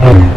Amen.